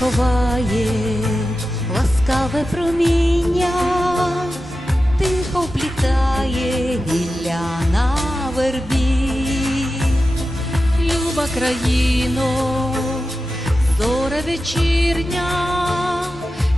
сяє ласкаве проміння, тихо вплітає гілля на вербі, люба країно, зоре вечірня,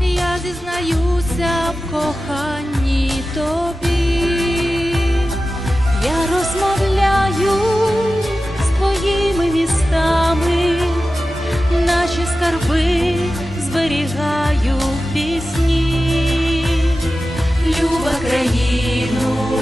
я зізнаюся в коханні зберігаю в пісні. Люба країно,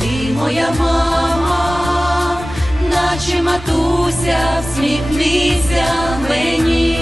ти моя мама, наче матуся, всміхнися мені.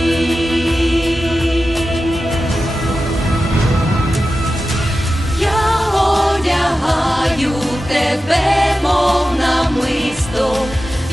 Я одягаю тебе, мов намисто,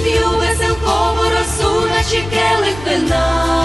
п'ю веселкову росу, наче келих вина.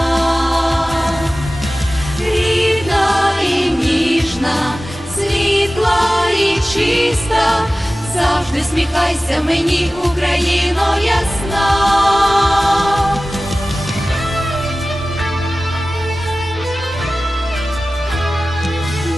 Світла і чиста, завжди сміхайся мені, Україно ясна.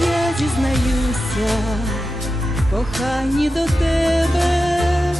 Я зізнаюся, в коханні до тебе,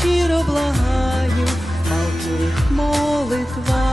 щиро благаю, палких молитвах,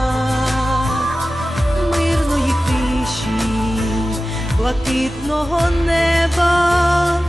блакитного неба,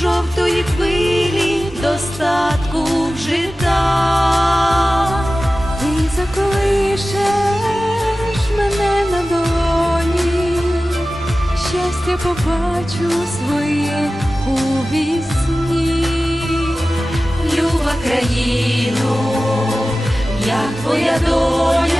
жовтої хвилі, достатку в життах. Ти заколишеш мене на долоні, щастя побачу своє у вісні. Люба країно, як твоя доля,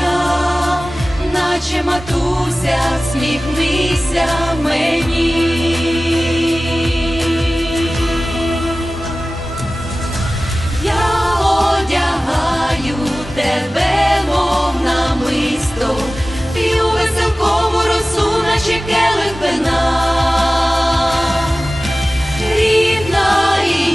наче матуся, сміхнися мені.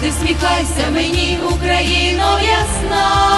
Завжди сміхайся мені, Україно ясна.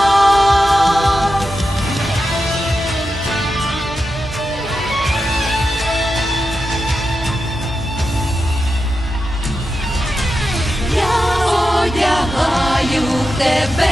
Я одягаю тебе,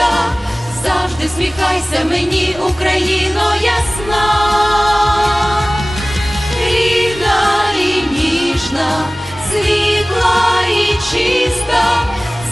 чиста, завжди сміхайся мені, Україно ясна. Рідна і ніжна, світла і чиста,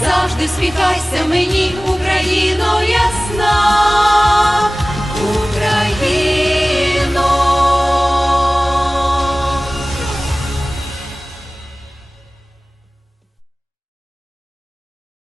завжди сміхайся мені, Україно.